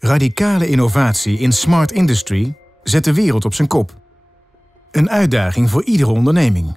Radicale innovatie in smart industry zet de wereld op zijn kop. Een uitdaging voor iedere onderneming.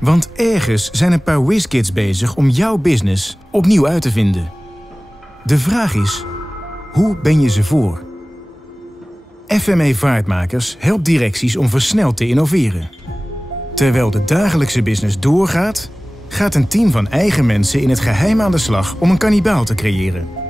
Want ergens zijn een paar whizkids bezig om jouw business opnieuw uit te vinden. De vraag is, hoe ben je ze voor? FME Vaartmakers helpt directies om versneld te innoveren. Terwijl de dagelijkse business doorgaat, gaat een team van eigen mensen in het geheim aan de slag om een kannibaal te creëren.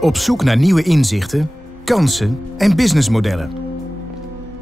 Op zoek naar nieuwe inzichten, kansen en businessmodellen.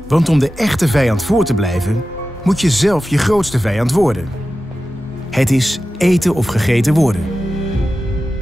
Want om de echte vijand voor te blijven, moet je zelf je grootste vijand worden. Het is eten of gegeten worden.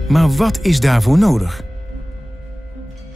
Maar wat is daarvoor nodig?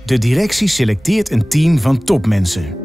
De directie selecteert een team van topmensen.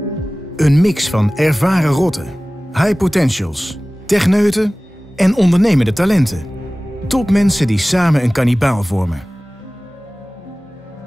Een mix van ervaren rotten, high potentials, techneuten en ondernemende talenten. Topmensen die samen een kannibaal vormen.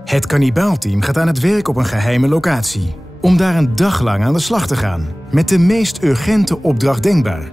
Het kannibaalteam gaat aan het werk op een geheime locatie. Om daar een dag lang aan de slag te gaan. Met de meest urgente opdracht denkbaar.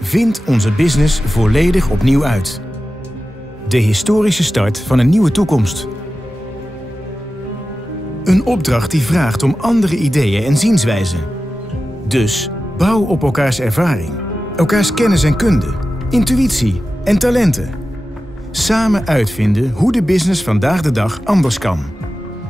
Vind onze business volledig opnieuw uit. De historische start van een nieuwe toekomst. Een opdracht die vraagt om andere ideeën en zienswijzen. Dus bouw op elkaars ervaring, elkaars kennis en kunde, intuïtie en talenten. Samen uitvinden hoe de business vandaag de dag anders kan.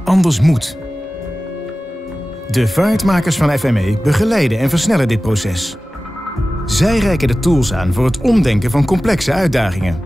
Anders moet. De vaartmakers van FME begeleiden en versnellen dit proces. Zij reiken de tools aan voor het omdenken van complexe uitdagingen.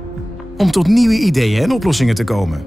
Om tot nieuwe ideeën en oplossingen te komen.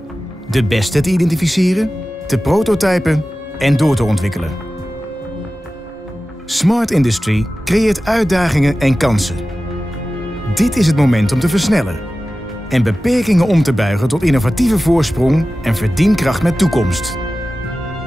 De beste te identificeren, te prototypen en door te ontwikkelen. Smart Industry creëert uitdagingen en kansen. Dit is het moment om te versnellen en beperkingen om te buigen tot innovatieve voorsprong en verdienkracht met toekomst.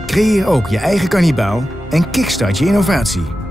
Creëer ook je eigen kannibaal en kickstart je innovatie.